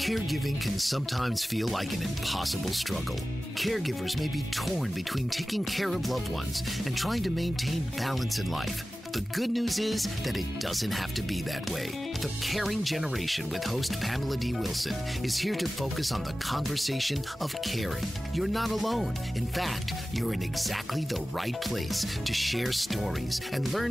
Caregiving can sometimes feel like an impossible struggle. Caregivers may be torn between taking care of loved ones and trying to maintain balance in life. The good news is that it doesn't have to be that way. The Caring Generation with host Pamela D. Wilson is here to focus on the conversation of caring. You're not alone. In fact, you're in exactly the right place to share stories and learn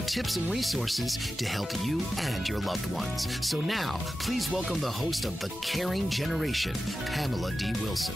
tips and resources to help you and your loved ones. So now, please welcome the host of The Caring Generation, Pamela D. Wilson.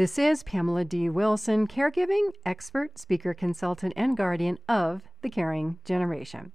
This is Pamela D. Wilson, caregiving expert, speaker, consultant, and guardian of the caring generation.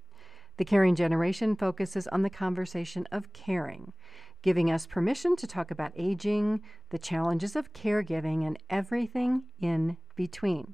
The caring generation focuses on the conversation of caring, giving us permission to talk about aging, the challenges of caregiving, and everything in between.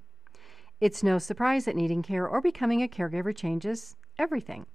It's no surprise that needing care or becoming a caregiver changes everything.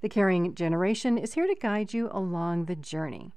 The caring generation is here to guide you along the journey,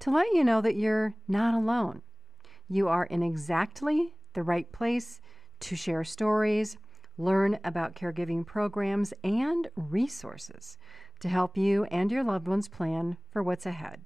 to let you know that you're not alone you are in exactly the right place to share stories, learn about caregiving programs, and resources to help you and your loved ones plan for what's ahead.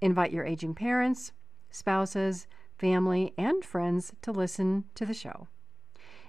Invite your aging parents, spouses, family, and friends to listen to the show.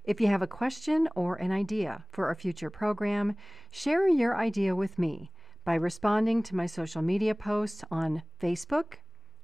If you have a question or an idea for a future program, share your idea with me by responding to my social media posts on Facebook,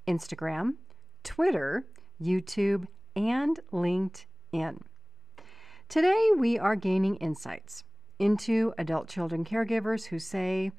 Instagram, Twitter, YouTube, and LinkedIn. Today, we are gaining insights into adult children caregivers who say,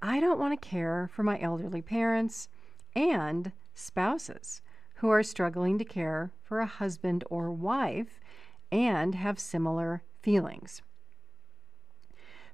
I don't want to care for my elderly parents, and spouses who are struggling to care for a husband or wife and have similar feelings.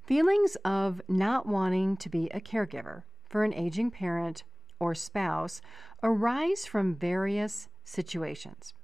Feelings of not wanting to be a caregiver for an aging parent or spouse arise from various situations.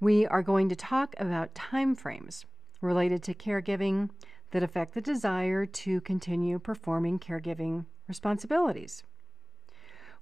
We are going to talk about time frames related to caregiving that affect the desire to continue performing caregiving responsibilities.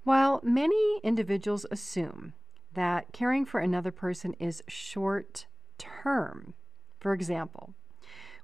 While many individuals assume that caring for another person is short term, for example,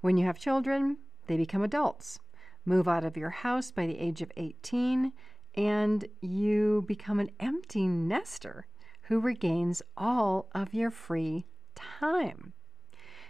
when you have children, they become adults, move out of your house by the age of 18, and you become an empty nester who regains all of your free time.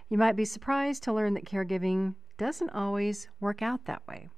You might be surprised to learn that caregiving doesn't always work out that way.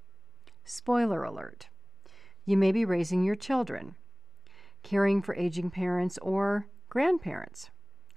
Spoiler alert you may be raising your children, caring for aging parents or grandparents,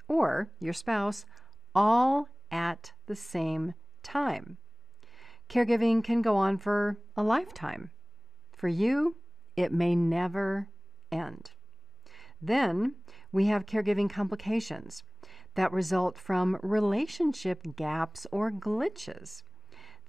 or your spouse, all at the same time. Caregiving can go on for a lifetime. For you, it may never end. Then we have caregiving complications that result from relationship gaps or glitches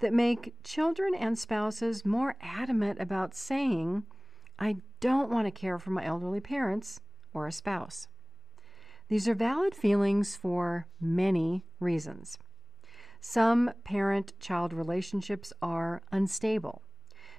that make children and spouses more adamant about saying, I don't want to care for my elderly parents or a spouse. These are valid feelings for many reasons. Some parent child relationships are unstable,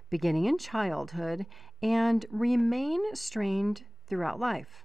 beginning in childhood, and remain strained throughout life.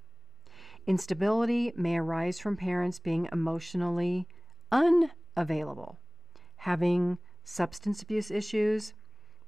Instability may arise from parents being emotionally unavailable, having substance abuse issues,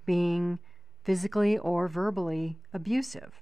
being physically or verbally abusive,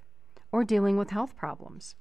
or dealing with health problems.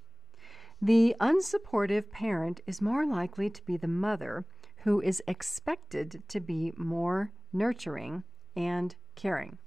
The unsupportive parent is more likely to be the mother who is expected to be more nurturing and caring.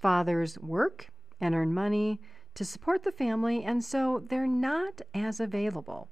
Fathers work and earn money to support the family, and so they're not as available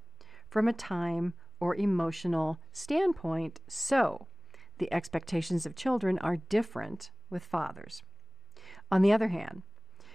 from a time or emotional standpoint. So, the expectations of children are different with fathers. On the other hand,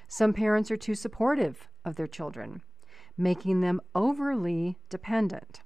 some parents are too supportive of their children, making them overly dependent.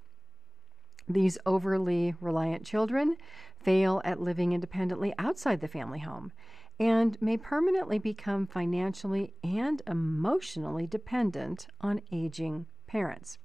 These overly reliant children fail at living independently outside the family home and may permanently become financially and emotionally dependent on aging parents.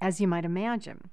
As you might imagine,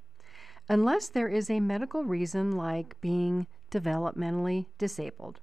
unless there is a medical reason like being developmentally disabled,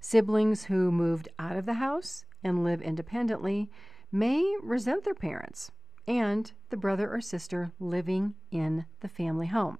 siblings who moved out of the house and live independently may resent their parents and the brother or sister living in the family home.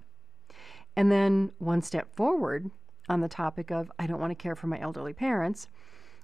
And then one step forward on the topic of I don't want to care for my elderly parents,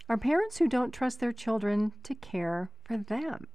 are parents who don't trust their children to care for them.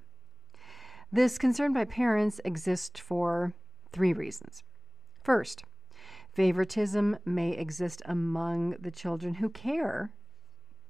This concern by parents exists for three reasons. First, favoritism may exist among the children who care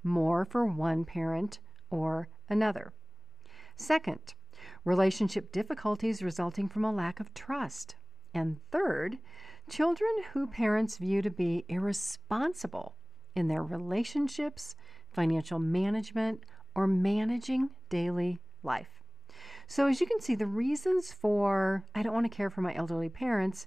more for one parent or another. Second, relationship difficulties resulting from a lack of trust. And third, children who parents view to be irresponsible in their relationships, financial management, or managing daily life. So, as you can see, the reasons for I don't want to care for my elderly parents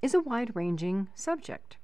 is a wide ranging subject.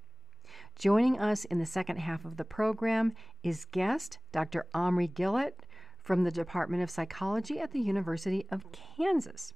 Joining us in the second half of the program is guest Dr. Omri Gillath from the Department of Psychology at the University of Kansas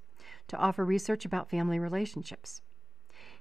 to offer research about family relationships.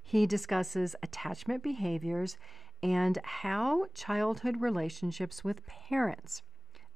He discusses attachment behaviors and how childhood relationships with parents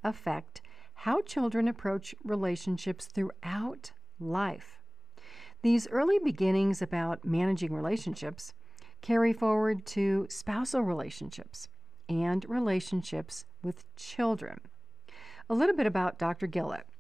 affect how children approach relationships throughout life. These early beginnings about managing relationships carry forward to spousal relationships and relationships with children. A little bit about Dr. Gillath.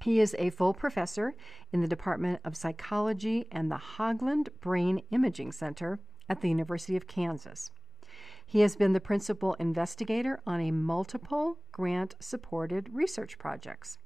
He is a full professor in the Department of Psychology and the Hoglund Brain Imaging Center at the University of Kansas. He has been the principal investigator on a multiple grant supported research projects.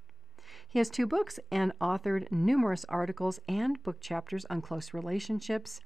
He has two books and authored numerous articles and book chapters on close relationships,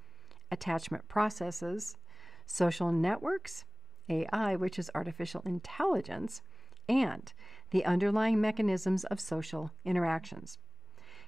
attachment processes, social networks, AI, which is artificial intelligence, and the underlying mechanisms of social interactions.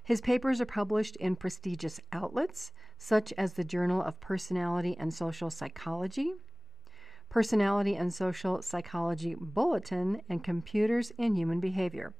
His papers are published in prestigious outlets such as the Journal of Personality and Social Psychology, Personality and Social Psychology Bulletin, and Computers and Human Behavior.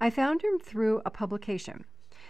I found him through a publication.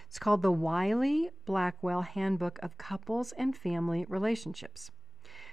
It's called the Wiley Blackwell Handbook of Couples and Family Relationships.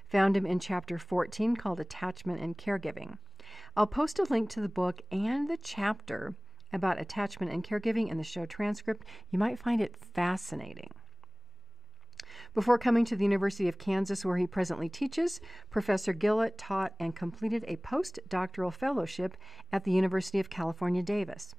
Found him in chapter 14 called Attachment and Caregiving. I'll post a link to the book and the chapter about attachment and caregiving in the show transcript. You might find it fascinating. Before coming to the University of Kansas, where he presently teaches, Professor Gillath taught and completed a postdoctoral fellowship at the University of California, Davis.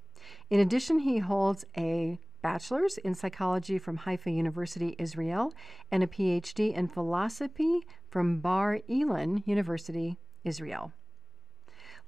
In addition, he holds a bachelor's in psychology from Haifa University, Israel, and a PhD in philosophy from Bar Ilan University, Israel.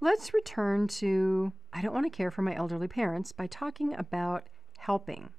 Let's return to I don't want to care for my elderly parents by talking about helping.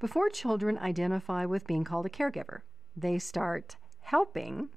Before children identify with being called a caregiver, they start helping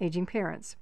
aging parents,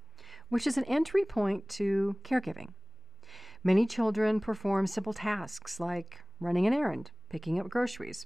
which is an entry point to caregiving. Many children perform simple tasks like running an errand, picking up groceries,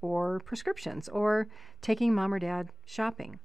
or prescriptions, or taking mom or dad shopping.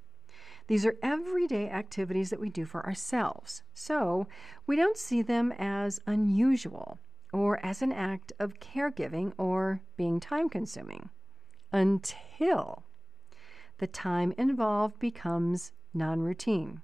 These are everyday activities that we do for ourselves, so we don't see them as unusual or as an act of caregiving or being time consuming until the time involved becomes non routine.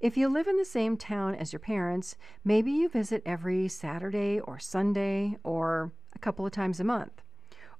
If you live in the same town as your parents, maybe you visit every Saturday or Sunday or a couple of times a month.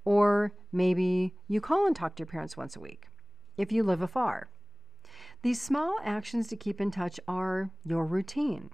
Or maybe you call and talk to your parents once a week if you live afar. These small actions to keep in touch are your routine.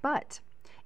But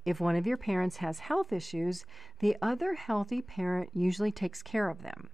if one of your parents has health issues, the other healthy parent usually takes care of them.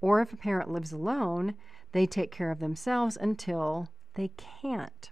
Or if a parent lives alone, they take care of themselves until they can't.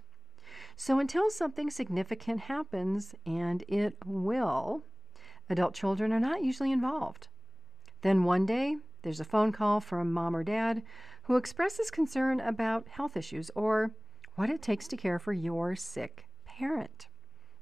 So, until something significant happens, and it will, adult children are not usually involved. Then one day, there's a phone call from mom or dad who expresses concern about health issues or what it takes to care for your sick parent.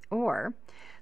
Or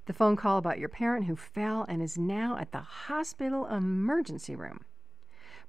the phone call about your parent who fell and is now at the hospital emergency room.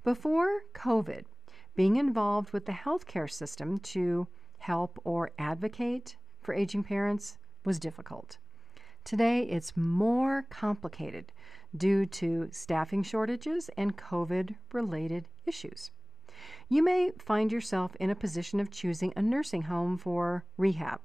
Before COVID, being involved with the healthcare system to help or advocate for aging parents was difficult. Today, it's more complicated due to staffing shortages and COVID related issues. You may find yourself in a position of choosing a nursing home for rehab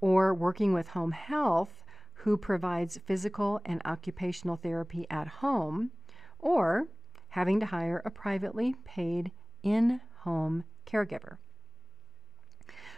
or working with home health, who provides physical and occupational therapy at home, or having to hire a privately paid in home caregiver.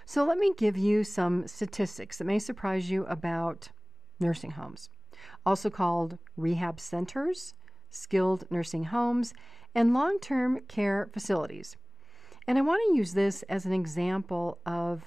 So, let me give you some statistics that may surprise you about nursing homes. also called rehab centers, skilled nursing homes, and long term care facilities. And I want to use this as an example of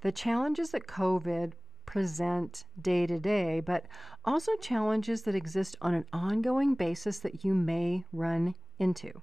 the challenges that COVID present day to day, but also challenges that exist on an ongoing basis that you may run into.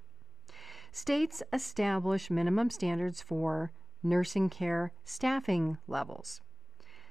States establish minimum standards for nursing care staffing levels,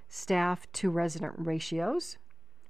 staff to resident ratios,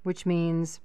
which means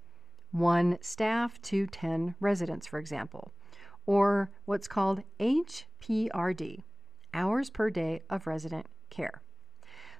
one staff to 10 residents, for example, or what's called HPRD, hours per day of resident care.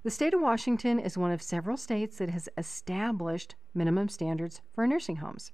The state of Washington is one of several states that has established minimum standards for nursing homes.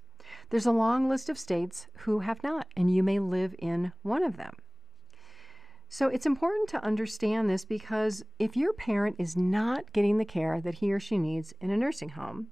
There's a long list of states who have not, and you may live in one of them. So it's important to understand this because if your parent is not getting the care that he or she needs in a nursing home,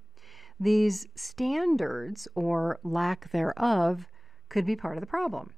these standards or lack thereof could be part of the problem.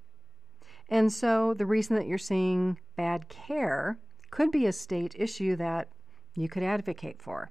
And so the reason that you're seeing bad care could be a state issue that you could advocate for.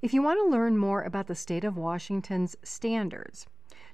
If you want to learn more about the state of Washington's standards,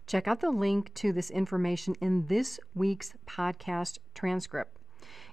check out the link to this information in this week's podcast transcript.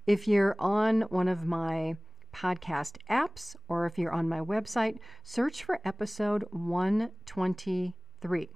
If you're on one of my podcast apps or if you're on my website, search for episode 123.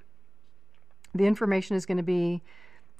The information is going to be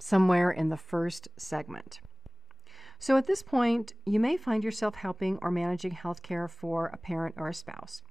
somewhere in the first segment. So at this point, you may find yourself helping or managing health care for a parent or a spouse.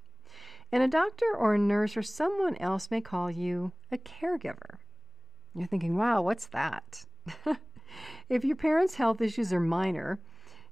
And a doctor or a nurse or someone else may call you a caregiver. You're thinking, wow, what's that? if your parents' health issues are minor,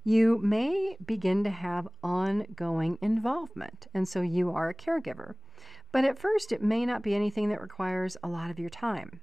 you may begin to have ongoing involvement, and so you are a caregiver. But at first, it may not be anything that requires a lot of your time.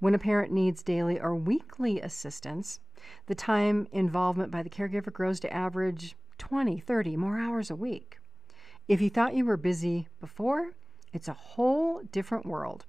When a parent needs daily or weekly assistance, the time involvement by the caregiver grows to average 20, 30 more hours a week. If you thought you were busy before, it's a whole different world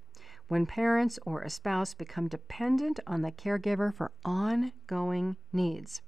when parents or a spouse become dependent on the caregiver for ongoing needs.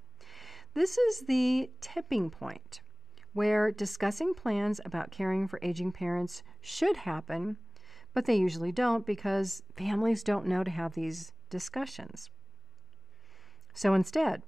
This is the tipping point where discussing plans about caring for aging parents should happen, but they usually don't because families don't know to have these discussions. So instead,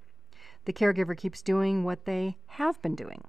the caregiver keeps doing what they have been doing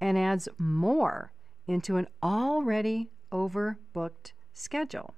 and adds more into an already overbooked schedule.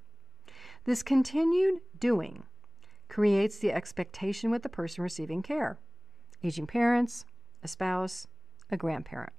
This continued doing creates the expectation with the person receiving care aging parents, a spouse, a grandparent,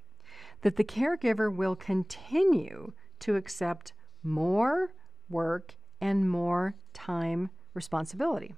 that the caregiver will continue to accept more work and more time responsibility.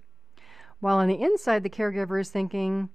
While on the inside, the caregiver is thinking,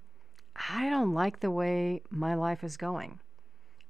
I don't like the way my life is going.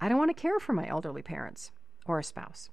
I don't want to care for my elderly parents or a spouse.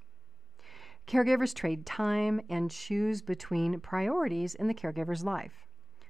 Caregivers trade time and choose between priorities in the caregiver's life.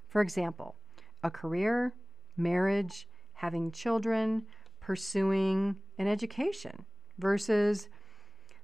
For example, a career, marriage, having children, pursuing an education, versus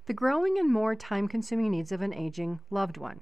the growing and more time consuming needs of an aging loved one.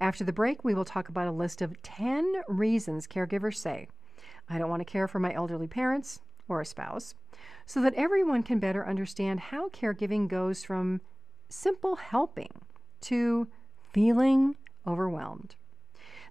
After the break, we will talk about a list of 10 reasons caregivers say, I don't want to care for my elderly parents or a spouse, so that everyone can better understand how caregiving goes from simple helping to feeling overwhelmed.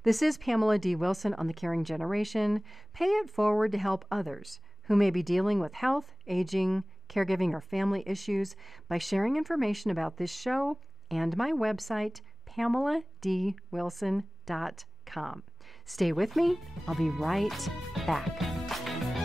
This is Pamela D. Wilson on The Caring Generation. Pay it forward to help others who may be dealing with health, aging, caregiving, or family issues by sharing information about this show and my website, pameladwilson.com. Stay with me. I'll be right back.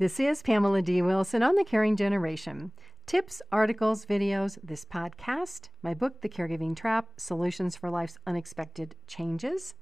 This is Pamela D. Wilson on The Caring Generation. Tips, articles, videos, this podcast, my book, The Caregiving Trap Solutions for Life's Unexpected Changes,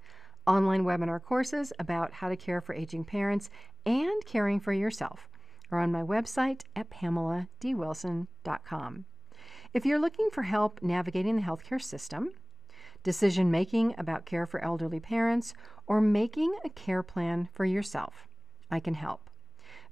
online webinar courses about how to care for aging parents and caring for yourself are on my website at pameladwilson.com. If you're looking for help navigating the healthcare system, decision making about care for elderly parents, or making a care plan for yourself. I can help.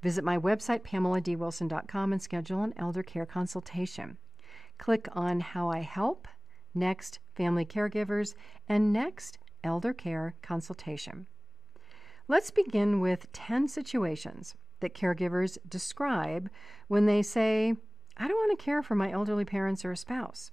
Visit my website, pameladwilson.com, and schedule an elder care consultation. Click on How I Help, next Family Caregivers, and next Elder Care Consultation. Let's begin with 10 situations that caregivers describe when they say, I don't want to care for my elderly parents or a spouse.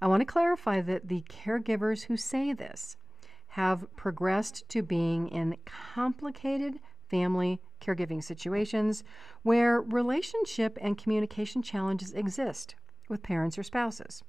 I want to clarify that the caregivers who say this have progressed to being in complicated family caregiving situations where relationship and communication challenges exist with parents or spouses.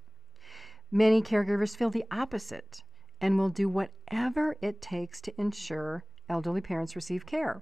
Many caregivers feel the opposite and will do whatever it takes to ensure elderly parents receive care.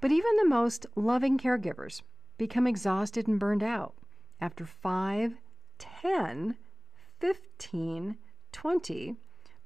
But even the most loving caregivers become exhausted and burned out after 5, 10, 15, 20,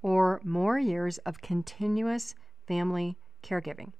or more years of continuous family caregiving.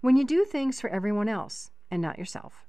When you do things for everyone else and not yourself,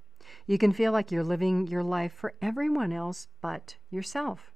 you can feel like you're living your life for everyone else but yourself.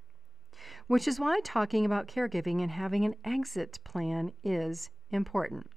Which is why talking about caregiving and having an exit plan is important.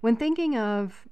When thinking of,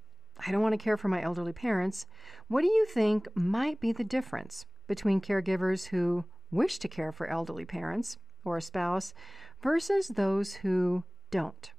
I don't want to care for my elderly parents, what do you think might be the difference between caregivers who wish to care for elderly parents or a spouse versus those who don't?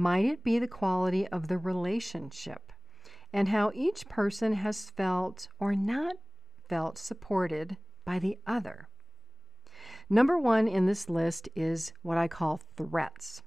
Might it be the quality of the relationship and how each person has felt or not felt supported by the other? Number one in this list is what I call threats.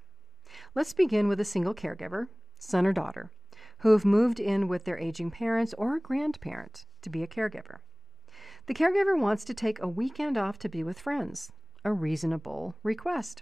Let's begin with a single caregiver, son or daughter, who have moved in with their aging parents or a grandparent to be a caregiver. The caregiver wants to take a weekend off to be with friends, a reasonable request.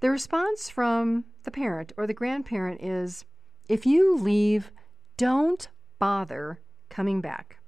The response from the parent or the grandparent is if you leave, don't bother coming back.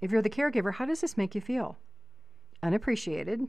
If you're the caregiver, how does this make you feel? Unappreciated,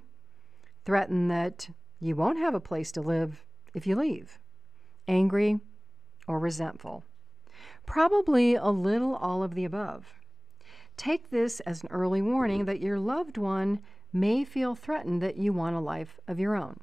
threatened that you won't have a place to live if you leave, angry, or resentful. Probably a little all of the above. Take this as an early warning that your loved one may feel threatened that you want a life of your own,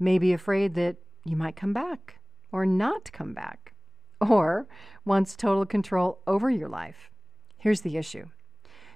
may be afraid that you might come back or not come back, or wants total control over your life. Here's the issue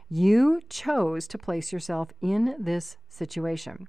you chose to place yourself in this situation.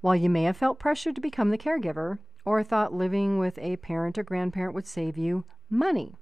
While you may have felt pressured to become the caregiver, or thought living with a parent or grandparent would save you money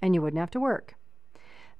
and you wouldn't have to work.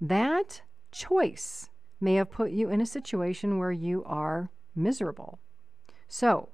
That choice may have put you in a situation where you are miserable. So,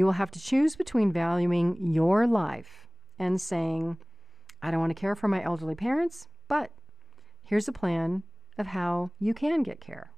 you will have to choose between valuing your life and saying, I don't want to care for my elderly parents, but here's a plan of how you can get care.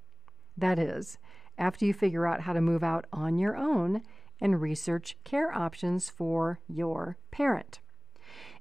That is, after you figure out how to move out on your own and research care options for your parent.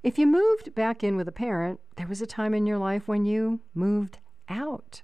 If you moved back in with a parent, there was a time in your life when you moved out.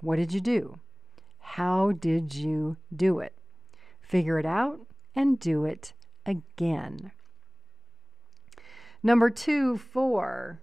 What did you do? How did you do it? Figure it out and do it again. Number two, four.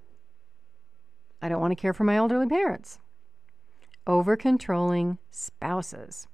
I don't want to care for my elderly parents. Over controlling spouses.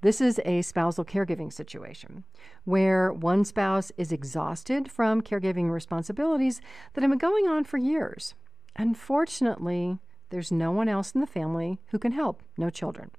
This is a spousal caregiving situation where one spouse is exhausted from caregiving responsibilities that have been going on for years. Unfortunately, there's no one else in the family who can help, no children.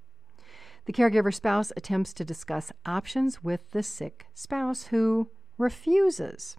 The caregiver spouse attempts to discuss options with the sick spouse who refuses.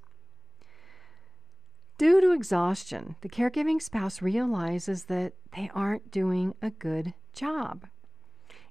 Due to exhaustion, the caregiving spouse realizes that they aren't doing a good job.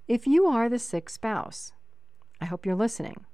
If you are the sick spouse, I hope you're listening.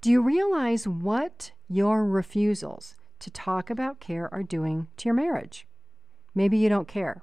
Do you realize what your refusals to talk about care are doing to your marriage? Maybe you don't care.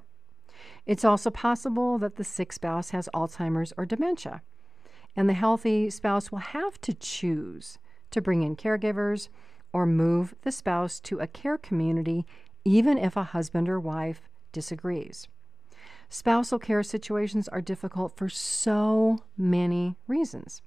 It's also possible that the sick spouse has Alzheimer's or dementia, and the healthy spouse will have to choose to bring in caregivers or move the spouse to a care community, even if a husband or wife disagrees. Spousal care situations are difficult for so many reasons.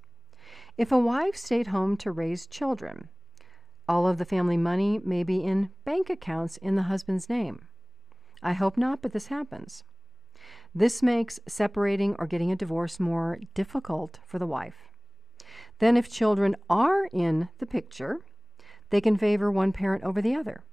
If a wife stayed home to raise children, all of the family money may be in bank accounts in the husband's name. I hope not, but this happens. This makes separating or getting a divorce more difficult for the wife. Then, if children are in the picture, they can favor one parent over the other.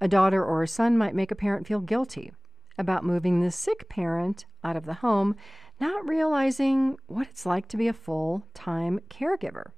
A daughter or a son might make a parent feel guilty about moving the sick parent out of the home, not realizing what it's like to be a full time caregiver.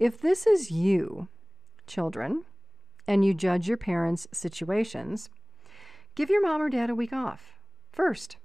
If this is you, children, and you judge your parents' situations, give your mom or dad a week off. First,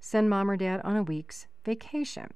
send mom or dad on a week's vacation.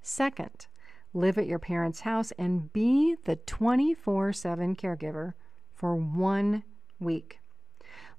Second, live at your parents' house and be the 24 7 caregiver for one week.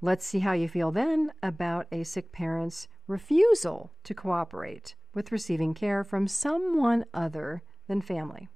Let's see how you feel then about a sick parent's refusal to cooperate with receiving care from someone other than family.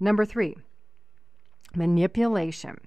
Number three, manipulation,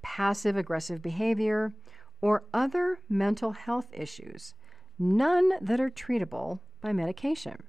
passive aggressive behavior, or other mental health issues, none that are treatable by medication.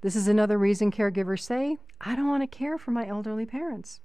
This is another reason caregivers say, I don't want to care for my elderly parents.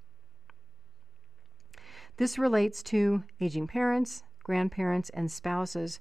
This relates to aging parents, grandparents, and spouses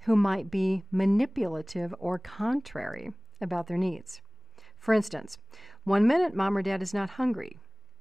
who might be manipulative or contrary about their needs. For instance, one minute mom or dad is not hungry.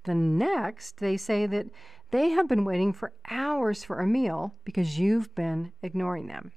The next, they say that they have been waiting for hours for a meal because you've been ignoring them.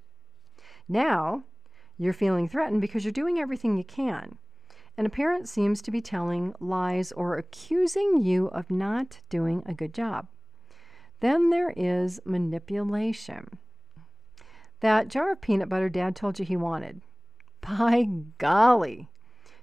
Now, you're feeling threatened because you're doing everything you can. And a parent seems to be telling lies or accusing you of not doing a good job. Then there is manipulation. That jar of peanut butter dad told you he wanted. By golly,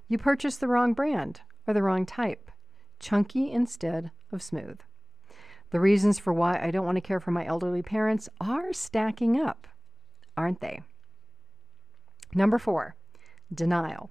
you purchased the wrong brand or the wrong type, chunky instead of smooth. The reasons for why I don't want to care for my elderly parents are stacking up, aren't they? Number four, denial.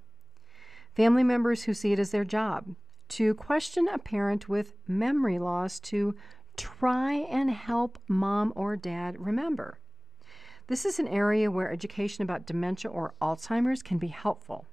Family members who see it as their job to question a parent with memory loss to try and help mom or dad remember. This is an area where education about dementia or Alzheimer's can be helpful.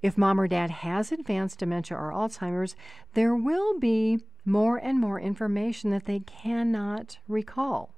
If mom or dad has advanced dementia or Alzheimer's, there will be more and more information that they cannot recall.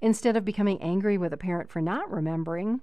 Instead of becoming angry with a parent for not remembering,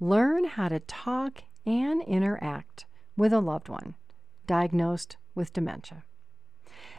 learn how to talk and interact with a loved one diagnosed with dementia.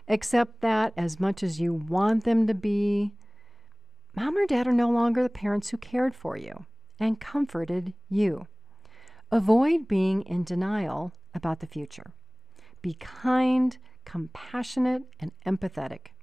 Accept that as much as you want them to be, mom or dad are no longer the parents who cared for you and comforted you. Avoid being in denial about the future. Be kind, compassionate, and empathetic.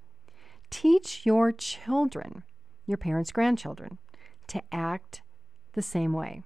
Teach your children, your parents' grandchildren, to act the same way.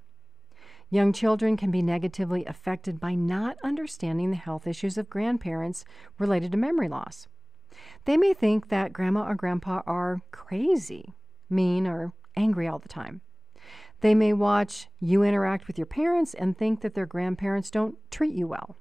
Young children can be negatively affected by not understanding the health issues of grandparents related to memory loss. They may think that grandma or grandpa are crazy, mean, or angry all the time. They may watch you interact with your parents and think that their grandparents don't treat you well.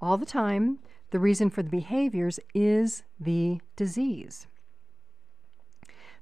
All the time, the reason for the behaviors is the disease.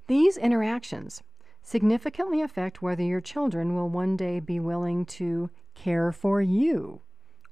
These interactions significantly affect whether your children will one day be willing to care for you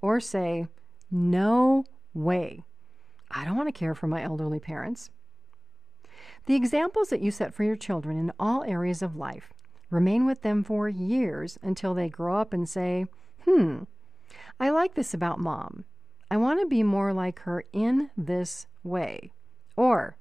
or say, No way, I don't want to care for my elderly parents. The examples that you set for your children in all areas of life remain with them for years until they grow up and say, Hmm, I like this about mom. I want to be more like her in this way. Or,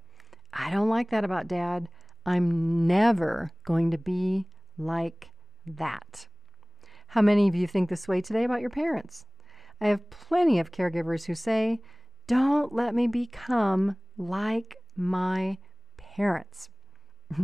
I don't like that about dad. I'm never going to be like that. How many of you think this way today about your parents? I have plenty of caregivers who say, Don't let me become like my parents.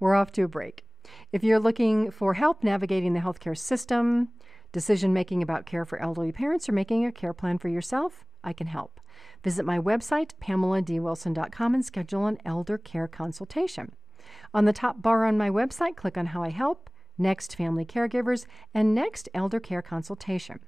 We're off to a break. If you're looking for help navigating the healthcare system, decision making about care for elderly parents, or making a care plan for yourself, I can help. Visit my website, pameladwilson.com, and schedule an elder care consultation. On the top bar on my website, click on How I Help, Next Family Caregivers, and Next Elder Care Consultation.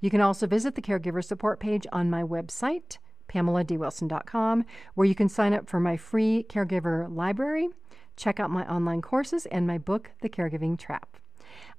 You can also visit the caregiver support page on my website, pameladwilson.com, where you can sign up for my free caregiver library, check out my online courses, and my book, The Caregiving Trap.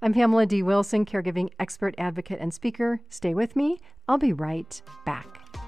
I'm Pamela D. Wilson, caregiving expert, advocate, and speaker. Stay with me. I'll be right back.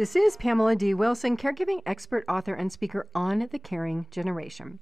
This is Pamela D. Wilson, caregiving expert, author, and speaker on the caring generation.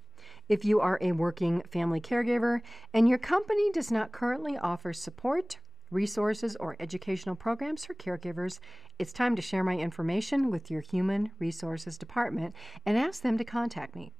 If you are a working family caregiver and your company does not currently offer support, resources, or educational programs for caregivers, it's time to share my information with your Human Resources Department and ask them to contact me.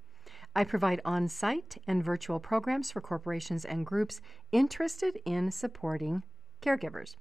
I provide on site and virtual programs for corporations and groups interested in supporting caregivers.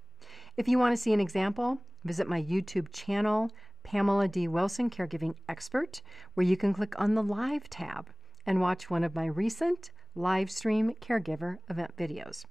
If you want to see an example, visit my YouTube channel, Pamela D. Wilson Caregiving Expert, where you can click on the Live tab and watch one of my recent live stream caregiver event videos.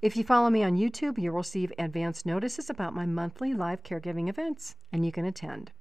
If you follow me on YouTube, you'll receive advance notices about my monthly live caregiving events, and you can attend.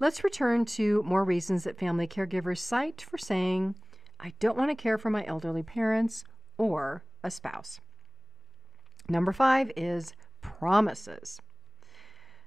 Let's return to more reasons that family caregivers cite for saying, I don't want to care for my elderly parents or a spouse. Number five is promises.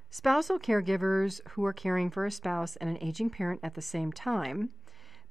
Spousal caregivers who are caring for a spouse and an aging parent at the same time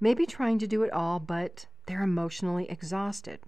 may be trying to do it all, but they're emotionally exhausted.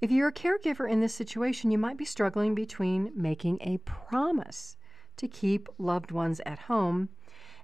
If you're a caregiver in this situation, you might be struggling between making a promise to keep loved ones at home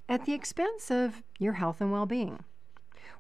at the expense of your health and well being.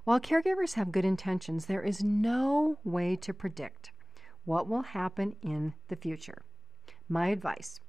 While caregivers have good intentions, there is no way to predict what will happen in the future. My advice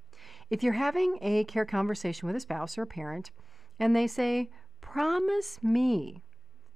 if you're having a care conversation with a spouse or a parent and they say, Promise me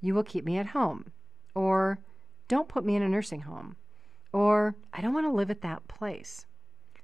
you will keep me at home, or Don't put me in a nursing home, or I don't want to live at that place,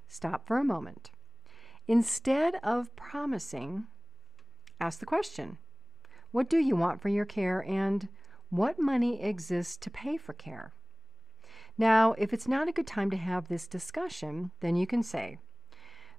stop for a moment. Instead of promising, ask the question What do you want for your care, and what money exists to pay for care? Now, if it's not a good time to have this discussion, then you can say,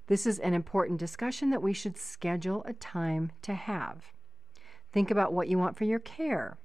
This is an important discussion that we should schedule a time to have. Think about what you want for your care.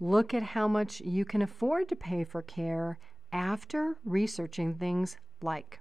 Look at how much you can afford to pay for care after researching things like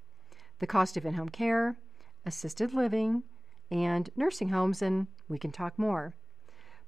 the cost of in home care, assisted living, and nursing homes, and we can talk more.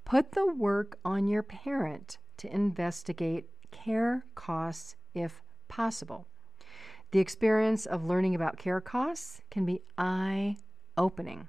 Put the work on your parent to investigate care costs if possible. The experience of learning about care costs can be eye opening.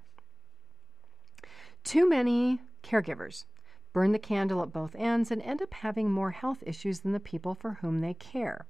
Too many caregivers burn the candle at both ends and end up having more health issues than the people for whom they care.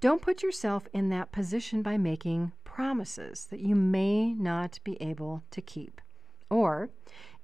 Don't put yourself in that position by making promises that you may not be able to keep. Or,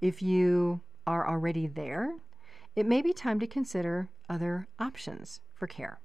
if you are already there, it may be time to consider other options for care.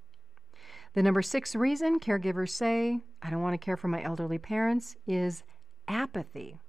The number six reason caregivers say, I don't want to care for my elderly parents, is apathy.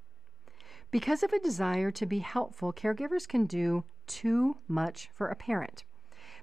Because of a desire to be helpful, caregivers can do too much for a parent,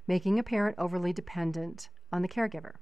making a parent overly dependent on the caregiver.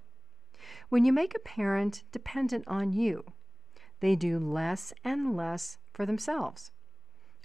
When you make a parent dependent on you, they do less and less for themselves.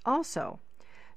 Also,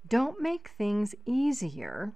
don't make things easier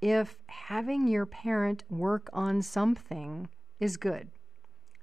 if having your parent work on something is good.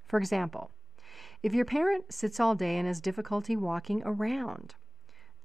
For example, if your parent sits all day and has difficulty walking around,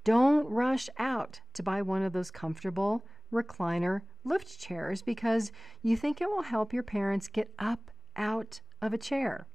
don't rush out to buy one of those comfortable recliner lift chairs because you think it will help your parents get up out of a chair.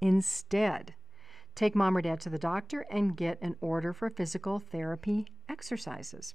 Instead, take mom or dad to the doctor and get an order for physical therapy exercises.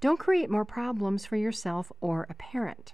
Don't create more problems for yourself or a parent.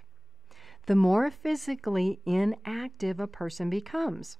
The more physically inactive a person becomes,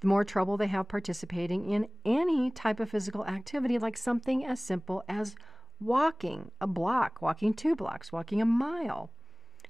the more trouble they have participating in any type of physical activity, like something as simple as walking a block, walking two blocks, walking a mile.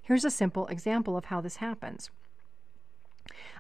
Here's a simple example of how this happens.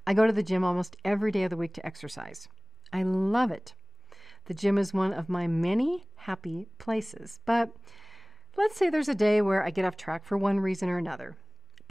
I go to the gym almost every day of the week to exercise. I love it. The gym is one of my many happy places. But let's say there's a day where I get off track for one reason or another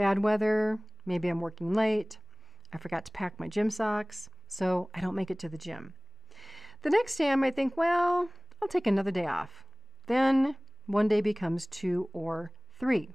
bad weather, maybe I'm working late, I forgot to pack my gym socks, so I don't make it to the gym. The next day I might think, well, I'll take another day off. Then one day becomes two or three.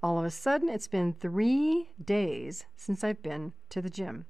All of a sudden, it's been three days since I've been to the gym.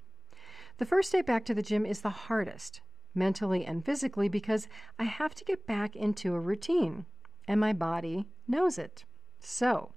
The first day back to the gym is the hardest, mentally and physically, because I have to get back into a routine, and my body knows it. So,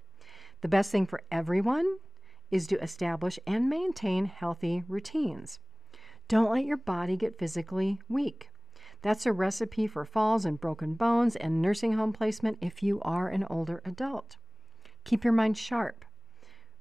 the best thing for everyone is to establish and maintain healthy routines. Don't let your body get physically weak. That's a recipe for falls and broken bones and nursing home placement if you are an older adult. Keep your mind sharp.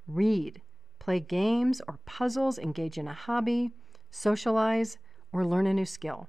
Read, play games or puzzles, engage in a hobby, socialize, or learn a new skill.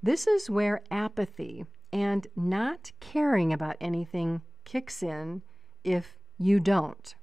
This is where apathy and not caring about anything kicks in if you don't.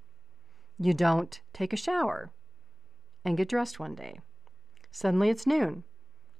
You don't take a shower and get dressed one day. Suddenly it's noon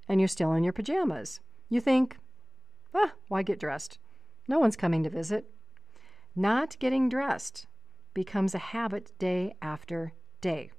and you're still in your pajamas. You think, ah, why get dressed? No one's coming to visit. Not getting dressed becomes a habit day after day.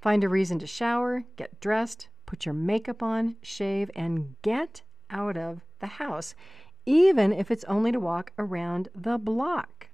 Find a reason to shower, get dressed, put your makeup on, shave, and get out of the house, even if it's only to walk around the block.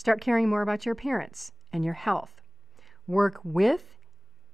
Start caring more about your appearance and your health. Work with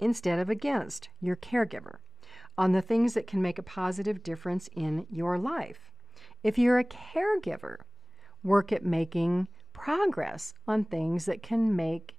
instead of against your caregiver on the things that can make a positive difference in your life. If you're a caregiver, work at making progress on things that can make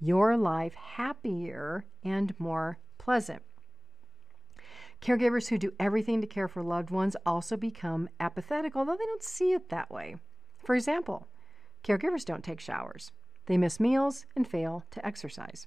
your life happier and more pleasant. Caregivers who do everything to care for loved ones also become apathetic, although they don't see it that way. For example, caregivers don't take showers, they miss meals and fail to exercise.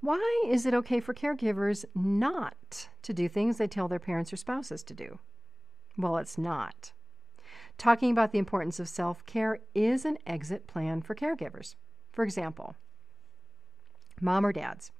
Why is it okay for caregivers not to do things they tell their parents or spouses to do? Well, it's not. Talking about the importance of self care is an exit plan for caregivers. For example, mom or dads,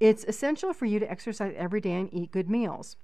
it's essential for you to exercise every day and eat good meals.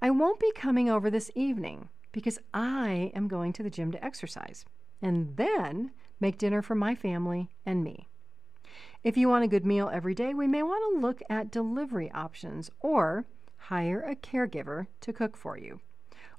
I won't be coming over this evening because I am going to the gym to exercise and then make dinner for my family and me. If you want a good meal every day, we may want to look at delivery options or hire a caregiver to cook for you.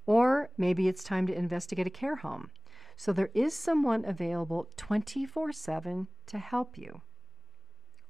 Or maybe it's time to investigate a care home. So there is someone available 24 7 to help you.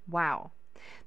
Wow.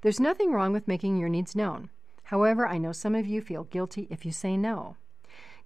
There's nothing wrong with making your needs known. However, I know some of you feel guilty if you say no.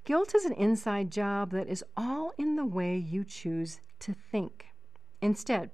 Guilt is an inside job that is all in the way you choose to think. Instead,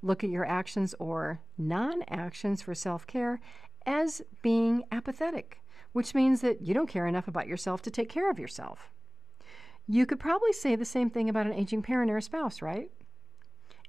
look at your actions or non actions for self care as being apathetic, which means that you don't care enough about yourself to take care of yourself. You could probably say the same thing about an aging parent or a spouse, right?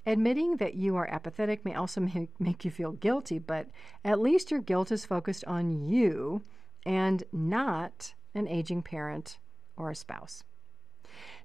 Admitting that you are apathetic may also make, make you feel guilty, but at least your guilt is focused on you and not an aging parent or a spouse.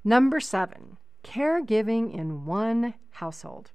Number seven, caregiving in one household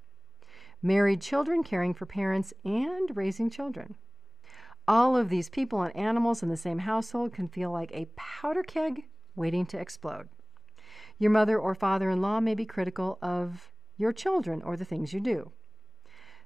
married children caring for parents, and raising children. All of these people and animals in the same household can feel like a powder keg waiting to explode. Your mother or father in law may be critical of your children or the things you do.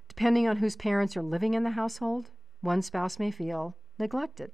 Depending on whose parents are living in the household, one spouse may feel neglected.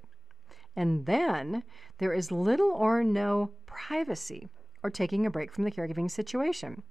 And then there is little or no privacy or taking a break from the caregiving situation.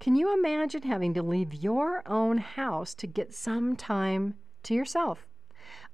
Can you imagine having to leave your own house to get some time to yourself?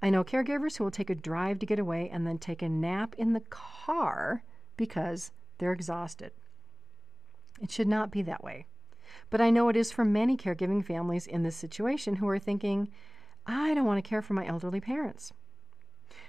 I know caregivers who will take a drive to get away and then take a nap in the car because they're exhausted. It should not be that way. But I know it is for many caregiving families in this situation who are thinking, I don't want to care for my elderly parents.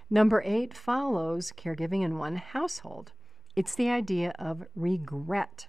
Number eight follows caregiving in one household. It's the idea of regret.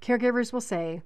Caregivers will say,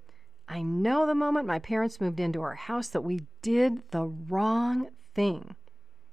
I know the moment my parents moved into our house that we did the wrong thing,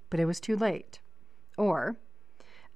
but it was too late. Or,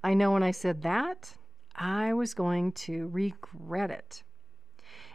I know when I said that, I was going to regret it.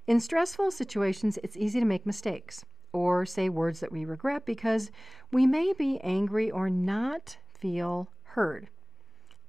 In stressful situations, it's easy to make mistakes or say words that we regret because we may be angry or not feel heard.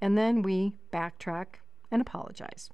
And then we backtrack and apologize.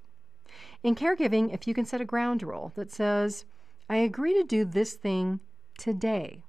In caregiving, if you can set a ground rule that says, I agree to do this thing today,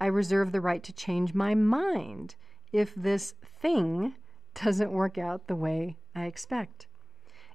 I reserve the right to change my mind if this thing doesn't work out the way I expect.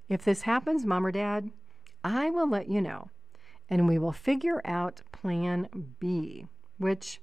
If this happens, mom or dad, I will let you know, and we will figure out plan B, which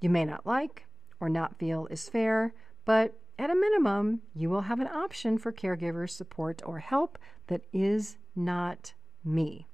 you may not like or not feel is fair, but at a minimum, you will have an option for caregiver support or help that is not me.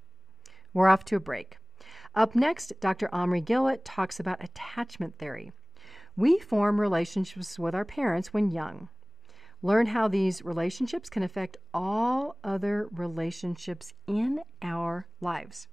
We're off to a break. Up next, Dr. Omri Gillath talks about attachment theory. We form relationships with our parents when young. Learn how these relationships can affect all other relationships in our lives.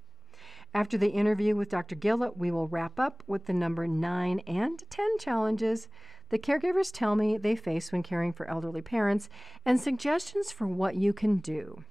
After the interview with Dr. Gillath, we will wrap up with the number 9 and 10 challenges the caregivers tell me they face when caring for elderly parents and suggestions for what you can do.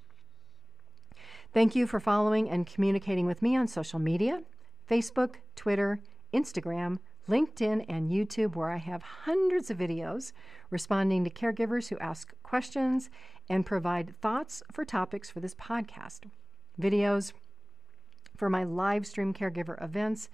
Thank you for following and communicating with me on social media Facebook, Twitter, Instagram, LinkedIn, and YouTube, where I have hundreds of videos responding to caregivers who ask questions and provide thoughts for topics for this podcast. Videos for my live stream caregiver events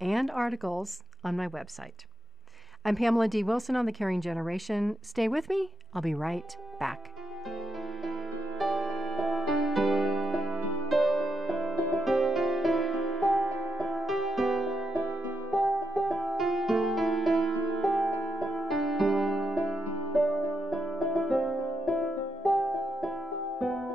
and articles on my website. I'm Pamela D. Wilson on The Caring Generation. Stay with me, I'll be right back.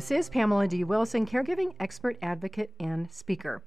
This is Pamela D. Wilson, caregiving expert, advocate, and speaker.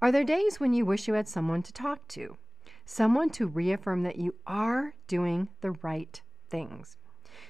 Are there days when you wish you had someone to talk to? Someone to reaffirm that you are doing the right things.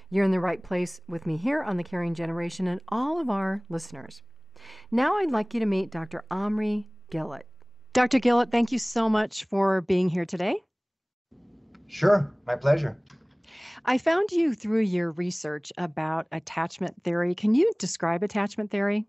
You're in the right place with me here on The Caring Generation and all of our listeners. Now I'd like you to meet Dr. Omri Gillath. Dr. Gillath, thank you so much for being here today. Sure, my pleasure. I found you through your research about attachment theory. Can you describe attachment theory?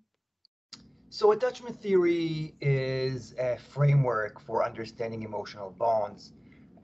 So, attachment theory is a framework for understanding emotional bonds.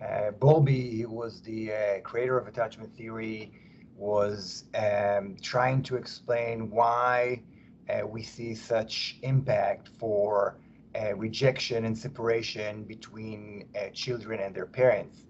Uh, Bowlby, who was the uh, creator of attachment theory, was um, trying to explain why uh, we see such impact for uh, rejection and separation between uh, children and their parents.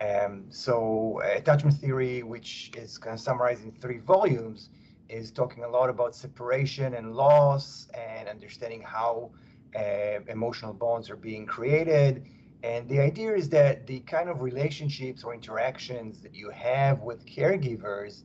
Um, so uh, attachment theory, which is kind of summarized in three volumes, is talking a lot about separation and loss and understanding how uh, emotional bonds are being created. And the idea is that the kind of relationships or interactions that you have with caregivers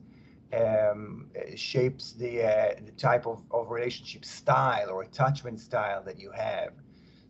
um, shapes the, uh, the type of, of relationship style or attachment style that you have.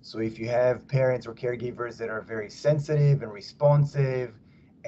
So if you have parents or caregivers that are very sensitive and responsive,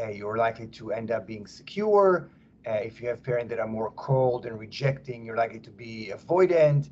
uh, you're likely to end up being secure. Uh, if you have parents that are more cold and rejecting, you're likely to be avoidant.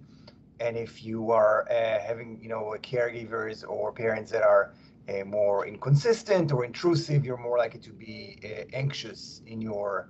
And if you are uh, having, you know, caregivers or parents that are uh, more inconsistent or intrusive, you're more likely to be uh, anxious in your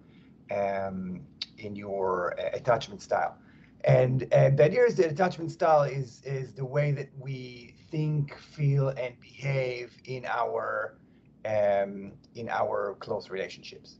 um, in your uh, attachment style. And the idea is that attachment style is is the way that we think, feel, and behave in our um, in our close relationships.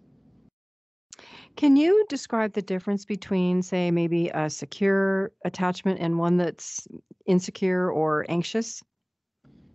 Can you describe the difference between, say, maybe a secure attachment and one that's insecure or anxious?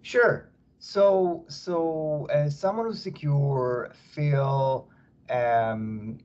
Sure. So, so uh, someone who's secure feel um,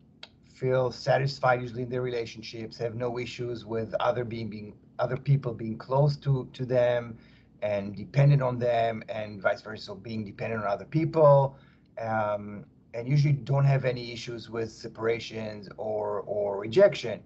feel satisfied usually in their relationships, have no issues with other being being other people being close to to them, and dependent on them and vice versa. So being dependent on other people, um, and usually don't have any issues with separations or or rejection.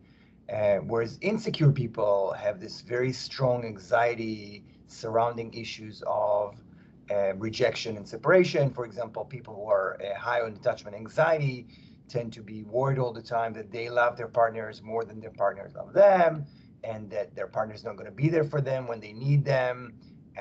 Uh, whereas insecure people have this very strong anxiety surrounding issues of uh, rejection and separation. For example, people who are uh, high on attachment anxiety tend to be worried all the time that they love their partners more than their partners love them, and that their partner's not going to be there for them when they need them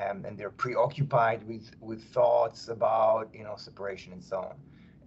um, and they're preoccupied with with thoughts about you know separation and so on.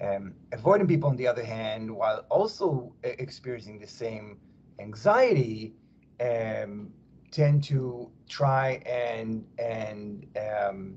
Um, avoidant people, on the other hand, while also experiencing the same anxiety, um, tend to try and and um,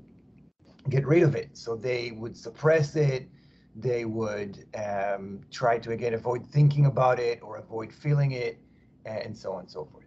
get rid of it. So they would suppress it. They would um, try to again avoid thinking about it or avoid feeling it, and so on and so forth.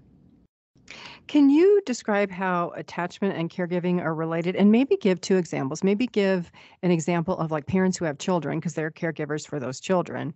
Can you describe how attachment and caregiving are related and maybe give two examples? Maybe give an example of like parents who have children because they're caregivers for those children,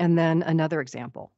and then another example.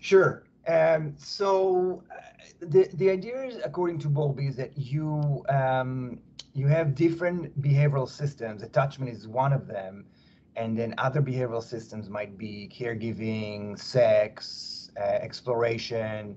Sure. Um, so uh, the the idea is, according to Bowlby, is that you um, you have different behavioral systems. Attachment is one of them, and then other behavioral systems might be caregiving, sex, uh, exploration,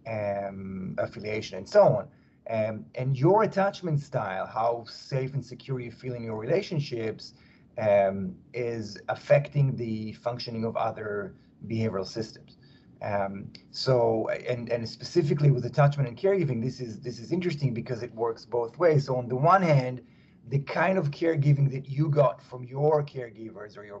um, affiliation, and so on. Um, and your attachment style, how safe and secure you feel in your relationships, um, is affecting the functioning of other behavioral systems. Um, so, and and specifically with attachment and caregiving, this is this is interesting because it works both ways. So on the one hand, the kind of caregiving that you got from your caregivers or your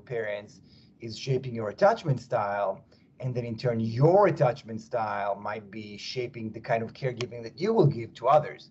parents is shaping your attachment style, and then in turn, your attachment style might be shaping the kind of caregiving that you will give to others.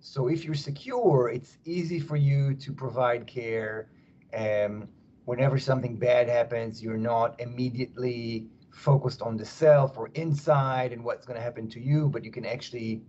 So if you're secure, it's easy for you to provide care. Um, whenever something bad happens, you're not immediately focused on the self or inside and what's going to happen to you, but you can actually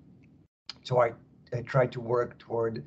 try, uh, try to work toward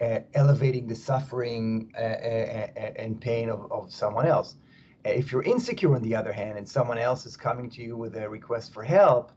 uh, elevating the suffering uh, uh, uh and pain of, of someone else. Uh, if you're insecure, on the other hand, and someone else is coming to you with a request for help,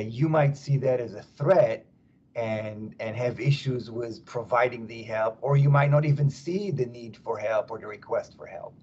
you might see that as a threat and and have issues with providing the help, or you might not even see the need for help or the request for help.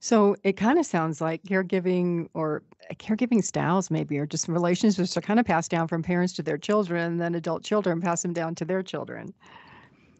So it kind of sounds like caregiving or uh, caregiving styles, maybe, or just relationships are kind of passed down from parents to their children, then adult children pass them down to their children.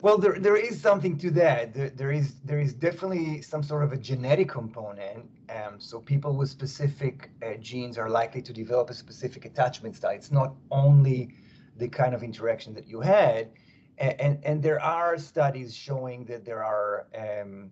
Well, there, there is something to that. There, there is there is definitely some sort of a genetic component. Um, so people with specific uh, genes are likely to develop a specific attachment style. It's not only the kind of interaction that you had, and and, and there are studies showing that there are um,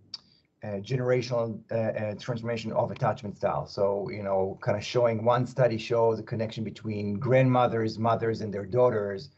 uh, generational uh, uh, transformation of attachment style. So, you know, kind of showing one study shows a connection between grandmothers, mothers, and their daughters,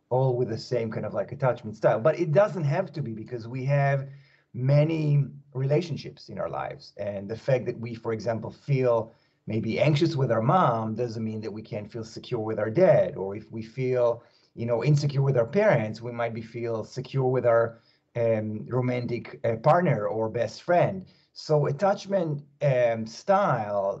all with the same kind of like attachment style. But it doesn't have to be because we have many relationships in our lives. And the fact that we, for example, feel maybe anxious with our mom doesn't mean that we can't feel secure with our dad. Or if we feel, you know, insecure with our parents, we might be feel secure with our um, romantic uh, partner or best friend. So attachment um, style,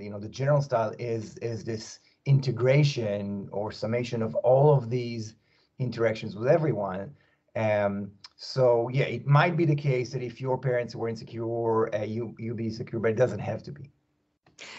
you know, the general style is is this integration or summation of all of these interactions with everyone. Um, so yeah, it might be the case that if your parents were insecure, uh, you you be secure, but it doesn't have to be.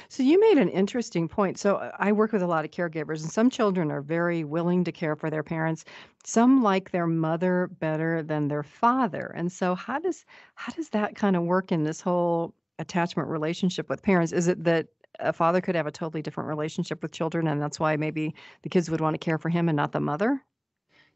So you made an interesting point. So uh, I work with a lot of caregivers, and some children are very willing to care for their parents. Some like their mother better than their father. And so how does how does that kind of work in this whole attachment relationship with parents? Is it that a father could have a totally different relationship with children, and that's why maybe the kids would want to care for him and not the mother?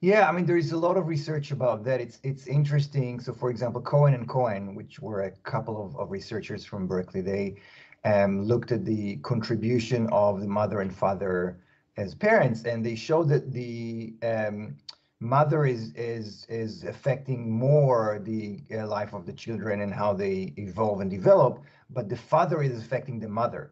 Yeah, I mean, there is a lot of research about that. It's it's interesting. So, for example, Cowan and Cowan, which were a couple of, of researchers from Berkeley, they um, looked at the contribution of the mother and father as parents, and they showed that the um, mother is is is affecting more the uh, life of the children and how they evolve and develop, but the father is affecting the mother.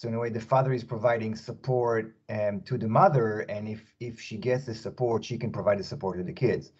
So in a way, the father is providing support um, to the mother, and if if she gets the support, she can provide the support to the kids.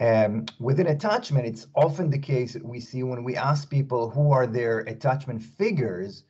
Um, within attachment, it's often the case that we see when we ask people who are their attachment figures,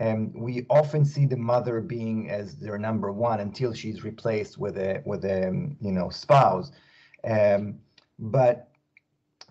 and we often see the mother being as their number one until she's replaced with a with a um, you know spouse um, but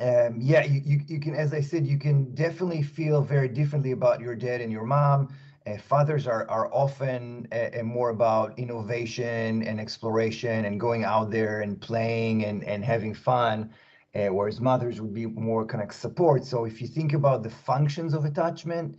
um, yeah you, you, you can as i said you can definitely feel very differently about your dad and your mom uh, fathers are are often uh, more about innovation and exploration and going out there and playing and and having fun uh, whereas mothers would be more kind of support so if you think about the functions of attachment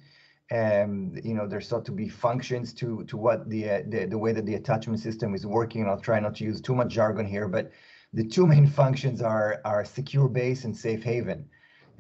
um, you know, there's thought to be functions to to what the, the the way that the attachment system is working. And I'll try not to use too much jargon here, but the two main functions are are secure base and safe haven.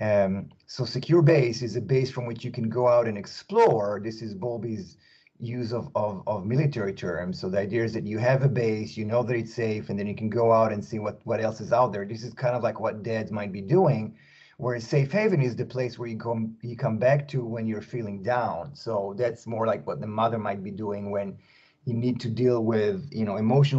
Um, so secure base is a base from which you can go out and explore. This is Bowlby's use of, of, of military terms. So the idea is that you have a base, you know that it's safe, and then you can go out and see what, what else is out there. This is kind of like what dads might be doing Whereas safe haven is the place where you come you come back to when you're feeling down. So that's more like what the mother might be doing when you need to deal with you know emotion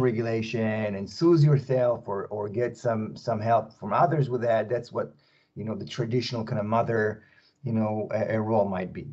regulation and soothe yourself or or get some some help from others with that. That's what you know the traditional kind of mother you know a, a role might be.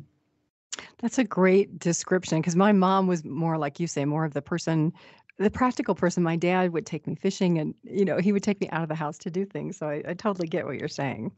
That's a great description because my mom was more like you say, more of the person the practical person, my dad would take me fishing and, you know, he would take me out of the house to do things. So I, I totally get what you're saying.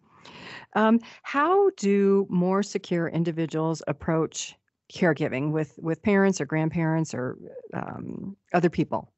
Um, how do more secure individuals approach caregiving with with parents or grandparents or um, other people?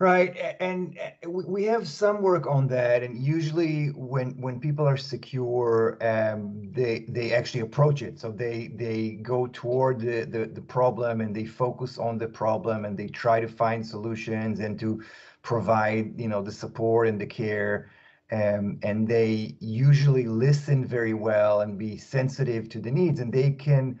Right, and we have some work on that, and usually when when people are secure, um, they they actually approach it. So they they go toward the, the the problem and they focus on the problem and they try to find solutions and to provide you know the support and the care, um, and they usually listen very well and be sensitive to the needs, and they can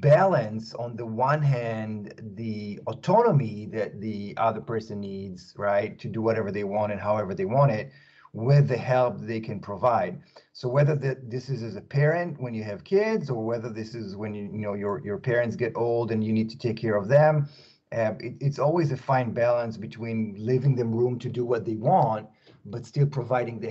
balance on the one hand the autonomy that the other person needs right to do whatever they want and however they want it with the help they can provide. So whether that this is as a parent when you have kids or whether this is when you you know your your parents get old and you need to take care of them uh, it, it's always a fine balance between leaving them room to do what they want but still providing the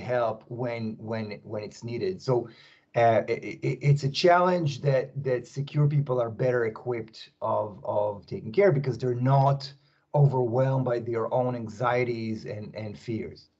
help when when when it's needed. So uh, it, it's a challenge that that secure people are better equipped of of taking care because they're not overwhelmed by their own anxieties and and fears.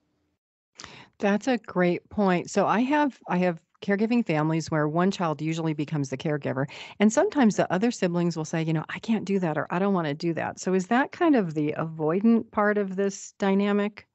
That's a great point. So I have I have caregiving families where one child usually becomes the caregiver and sometimes the other siblings will say, you know, I can't do that or I don't want to do that. So is that kind of the avoidant part of this dynamic?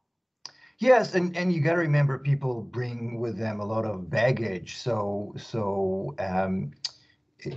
Yes, and and you got to remember people bring with them a lot of baggage. So so um,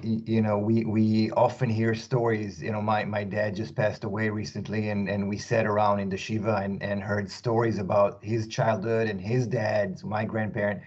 you know we we often hear stories. You know, my my dad just passed away recently, and and we sat around in the shiva and and heard stories about his childhood and his dad's, my grandparent.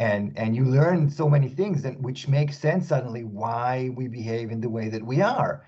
And and you learn so many things, and which makes sense suddenly why we behave in the way that we are.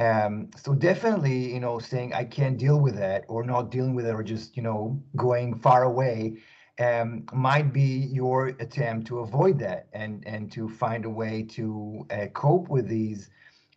Um, so definitely, you know, saying I can't deal with that or not dealing with it or just, you know, going far away um, might be your attempt to avoid that and, and to find a way to uh, cope with these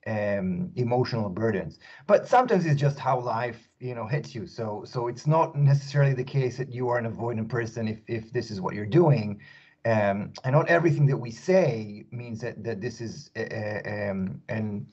um, emotional burdens. But sometimes it's just how life, you know, hits you. So so it's not necessarily the case that you are an avoidant person if, if this is what you're doing. Um, and not everything that we say means that, that this is uh, uh um, an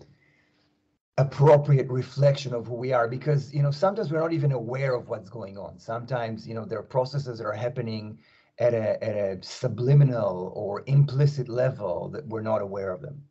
appropriate reflection of who we are because you know sometimes we're not even aware of what's going on. Sometimes you know there are processes that are happening at a at a subliminal or implicit level that we're not aware of them.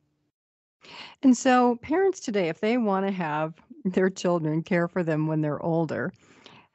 And so parents today if they want to have their children care for them when they're older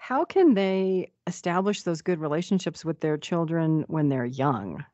how can they establish those good relationships with their children when they're young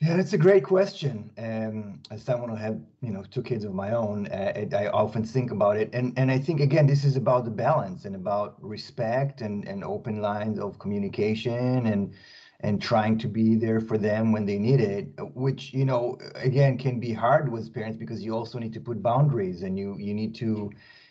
yeah, that's a great question. Um, as someone who had, you know, two kids of my own, uh, I often think about it, and and I think again, this is about the balance and about respect and and open lines of communication and and trying to be there for them when they need it, which you know, again, can be hard with parents because you also need to put boundaries and you you need to,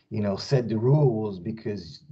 you know, set the rules because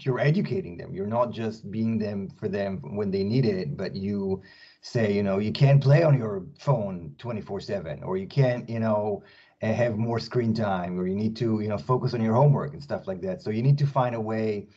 you're educating them. You're not just being them for them when they need it, but you say, you know, you can't play on your phone 24 7, or you can't, you know, have more screen time, or you need to, you know, focus on your homework and stuff like that. So you need to find a way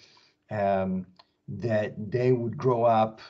um, that they would grow up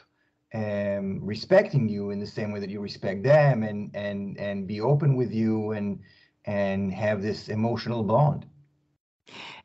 um, respecting you in the same way that you respect them and and and be open with you and and have this emotional bond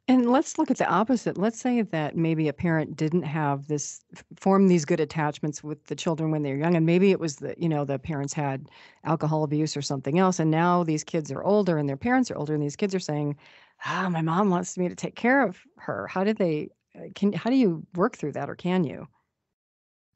and let's look at the opposite. Let's say that maybe a parent didn't have this form these good attachments with the children when they're young and maybe it was the you know the parents had alcohol abuse or something else and now these kids are older and their parents are older and these kids are saying, "Ah, my mom wants me to take care of her." How do they uh, can how do you work through that or can you?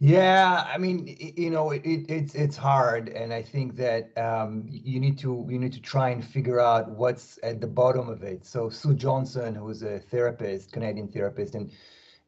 Yeah, I mean, you know, it, it, it's it's hard, and I think that um, you need to you need to try and figure out what's at the bottom of it. So Sue Johnson, who's a therapist, Canadian therapist, and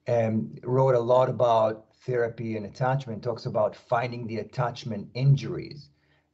um, wrote a lot about therapy and attachment. Talks about finding the attachment injuries.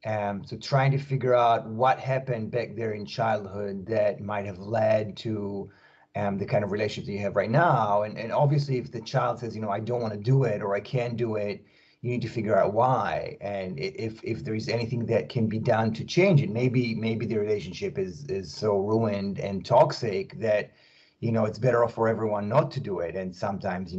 Um, so trying to figure out what happened back there in childhood that might have led to um, the kind of relationship you have right now. And, and obviously, if the child says, you know, I don't want to do it or I can't do it, you need to figure out why. And if if there is anything that can be done to change it, maybe maybe the relationship is is so ruined and toxic that you know it's better off for everyone not to do it. And sometimes you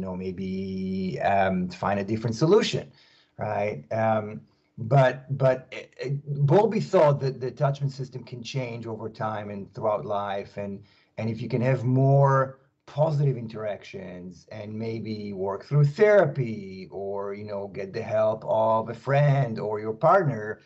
know maybe um, find a different solution, right? Um, but but uh, Bowlby thought that the attachment system can change over time and throughout life and and if you can have more positive interactions and maybe work through therapy or you know get the help of a friend or your partner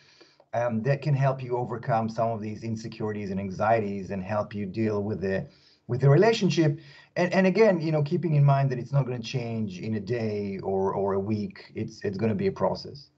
um, that can help you overcome some of these insecurities and anxieties and help you deal with the with the relationship. And, and again, you know, keeping in mind that it's not going to change in a day or, or a week. It's it's going to be a process.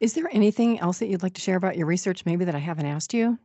Is there anything else that you'd like to share about your research, maybe that I haven't asked you?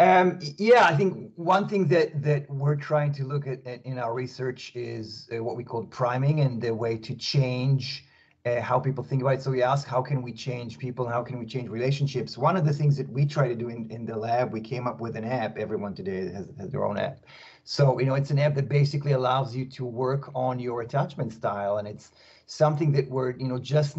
Um, yeah, I think one thing that that we're trying to look at in our research is uh, what we call priming and the way to change uh, how people think about it. So we ask, how can we change people? How can we change relationships? One of the things that we try to do in, in the lab, we came up with an app. Everyone today has, has their own app. So, you know, it's an app that basically allows you to work on your attachment style. And it's something that we're, you know, just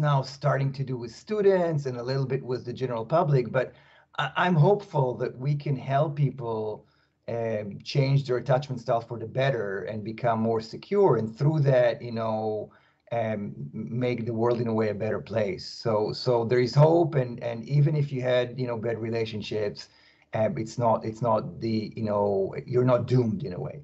now starting to do with students and a little bit with the general public. But I, am hopeful that we can help people um, change their attachment style for the better and become more secure. And through that, you know, um, make the world in a way a better place. So so there is hope, and and even if you had you know bad relationships, um, it's not it's not the you know you're not doomed in a way.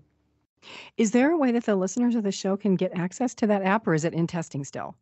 Is there a way that the listeners of the show can get access to that app, or is it in testing still?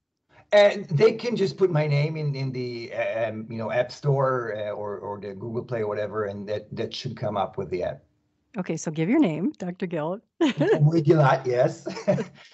And they can just put my name in in the um, you know App Store uh, or or the Google Play or whatever, and that that should come up with the app. Okay, so give your name, Dr. Gillath. Gillath, yes.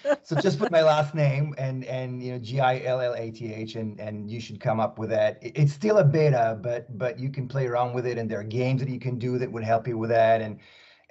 so just put my last name and and you know G I L L A T H and and you should come up with that. It's still a beta, but but you can play around with it, and there are games that you can do that would help you with that. And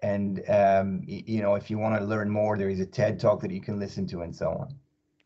and um, you know if you want to learn more, there is a TED talk that you can listen to, and so on.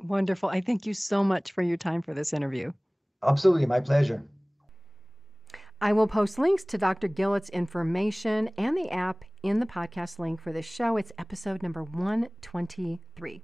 Wonderful. I thank you so much for your time for this interview. Absolutely, my pleasure. I will post links to Dr. Gillath's information and the app in the podcast link for this show. It's episode number 123.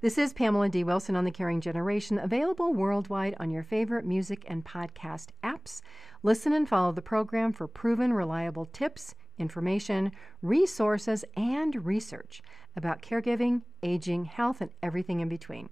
This is Pamela D. Wilson on The Caring Generation, available worldwide on your favorite music and podcast apps. Listen and follow the program for proven, reliable tips, information, resources, and research about caregiving, aging, health, and everything in between.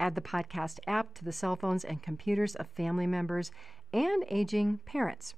Add the podcast app to the cell phones and computers of family members and aging parents.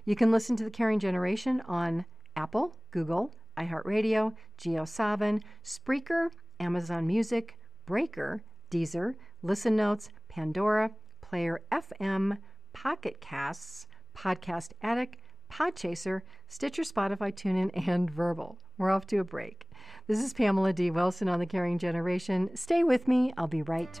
You can listen to The Caring Generation on Apple, Google, iHeartRadio, JioSaavn, Spreaker, Amazon Music, Breaker, Deezer, Listen Notes, Pandora, Player FM, Pocket Casts, Podcast Addict, Podchaser, Stitcher, Spotify, TuneIn, and Vurbl. We're off to a break. This is Pamela D. Wilson on The Caring Generation. Stay with me. I'll be right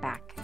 back.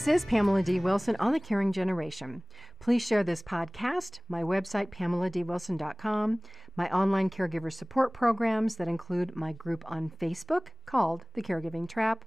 This is Pamela D. Wilson on The Caring Generation. Please share this podcast, my website, pameladwilson.com, my online caregiver support programs that include my group on Facebook called The Caregiving Trap,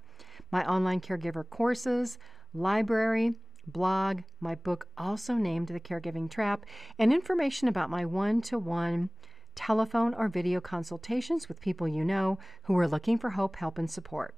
my online caregiver courses, library, blog, my book also named The Caregiving Trap, and information about my one to one telephone or video consultations with people you know who are looking for hope, help, and support.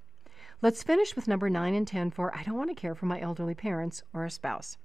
Let's finish with number nine and 10 for I don't want to care for my elderly parents or a spouse.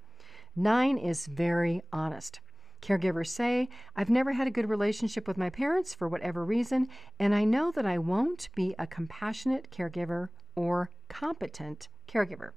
Nine is very honest. Caregivers say, I've never had a good relationship with my parents for whatever reason, and I know that I won't be a compassionate caregiver or competent caregiver.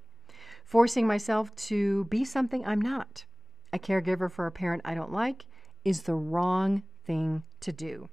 Forcing myself to be something I'm not, a caregiver for a parent I don't like, is the wrong thing to do.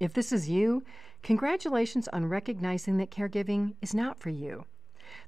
If this is you, Congratulations on recognizing that caregiving is not for you.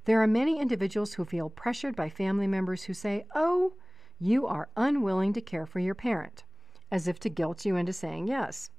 There are many individuals who feel pressured by family members who say, Oh, you are unwilling to care for your parent, as if to guilt you into saying yes.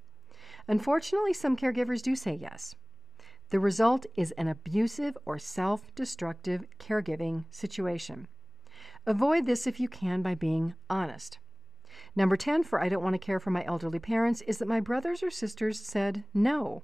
Unfortunately, some caregivers do say yes. The result is an abusive or self destructive caregiving situation. Avoid this if you can by being honest. Number 10 for I don't want to care for my elderly parents is that my brothers or sisters said no.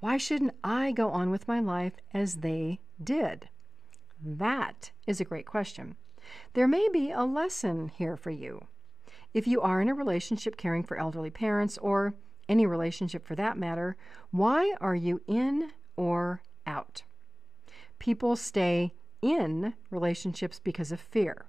Why shouldn't I go on with my life as they did? That is a great question. There may be a lesson here for you. If you are in a relationship caring for elderly parents, or any relationship for that matter, why are you in or out? People stay in relationships because of fear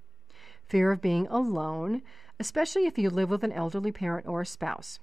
fear of being alone, especially if you live with an elderly parent or a spouse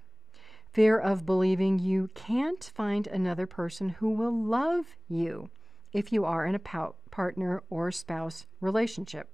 fear of believing you can't find another person who will love you if you are in a partner or spouse relationship.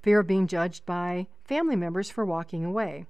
Fear of being judged by family members for walking away.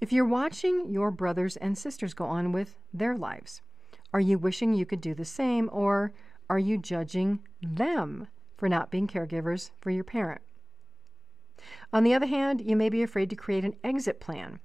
If you're watching your brothers and sisters go on with their lives, are you wishing you could do the same or are you judging them for not being caregivers for your parent? On the other hand, you may be afraid to create an exit plan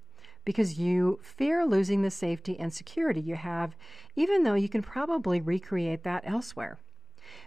because you fear losing the safety and security you have, even though you can probably recreate that elsewhere.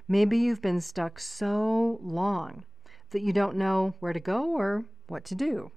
Maybe you've been stuck so long that you don't know where to go or what to do.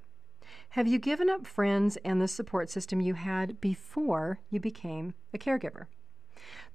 Have you given up friends and the support system you had before you became a caregiver?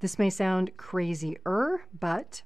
This may sound crazy-er, but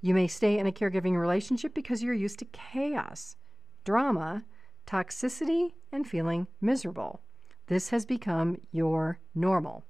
you may stay in a caregiving relationship because you're used to chaos, drama, toxicity, and feeling miserable. This has become your normal.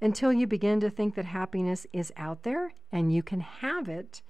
Until you begin to think that happiness is out there and you can have it,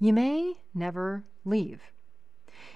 you may never leave.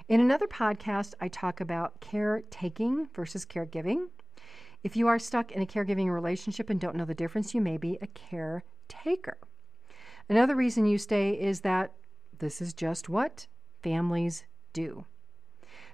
In another podcast, I talk about caretaking versus caregiving. If you are stuck in a caregiving relationship and don't know the difference, you may be a caretaker. Another reason you stay is that this is just what families do.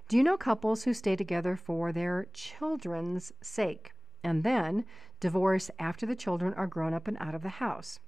Do you know couples who stay together for their children's sake and then divorce after the children are grown up and out of the house?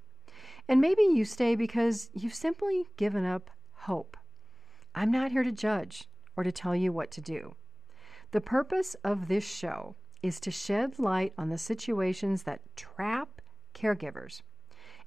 And maybe you stay because you've simply given up hope. I'm not here to judge or to tell you what to do. The purpose of this show is to shed light on the situations that trap caregivers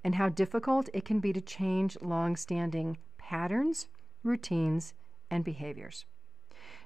and how difficult it can be to change long standing patterns, routines, and behaviors.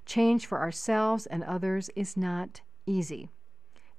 Change for ourselves and others is not easy.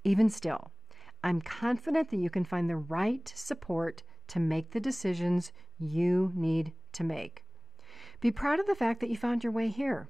Even still, I'm confident that you can find the right support to make the decisions you need to make. Be proud of the fact that you found your way here.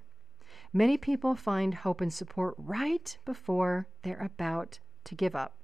Many people find hope and support right before they're about to give up.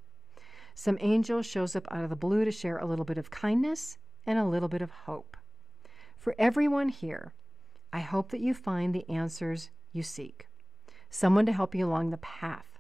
Some angel shows up out of the blue to share a little bit of kindness and a little bit of hope. For everyone here, I hope that you find the answers you seek, someone to help you along the path,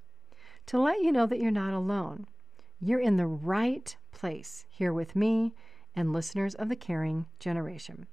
to let you know that you're not alone. You're in the right place here with me and listeners of the Caring Generation.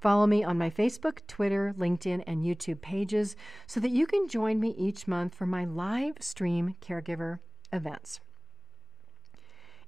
Follow me on my Facebook, Twitter, LinkedIn, and YouTube pages so that you can join me each month for my live stream caregiver events.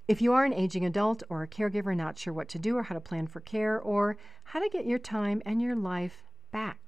If you are an aging adult or a caregiver not sure what to do or how to plan for care or how to get your time and your life back,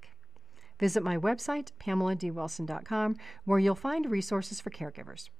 Visit my website, pameladwilson.com, where you'll find resources for caregivers.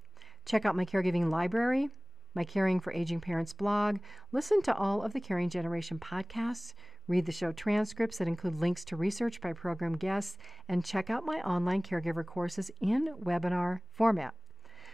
Check out my caregiving library, my Caring for Aging Parents blog, listen to all of the Caring Generation podcasts, read the show transcripts that include links to research by program guests, and check out my online caregiver courses in webinar format.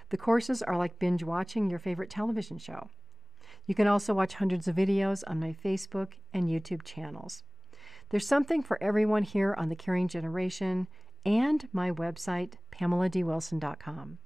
The courses are like binge watching your favorite television show. You can also watch hundreds of videos on my Facebook and YouTube channels. There's something for everyone here on the Caring Generation and my website, pameladwilson.com.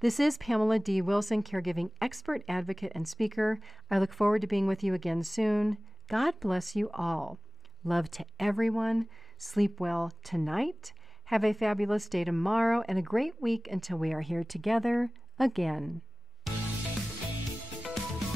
This is Pamela D. Wilson, caregiving expert, advocate, and speaker. I look forward to being with you again soon. God bless you all. Love to everyone. Sleep well tonight. Have a fabulous day tomorrow and a great week until we are here together again.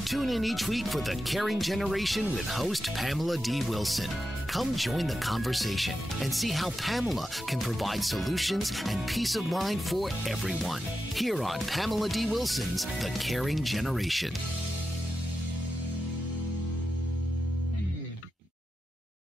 Tune in each week for The Caring Generation with host Pamela D. Wilson. Come join the conversation and see how Pamela can provide solutions and peace of mind for everyone. Here on Pamela D. Wilson's The Caring Generation.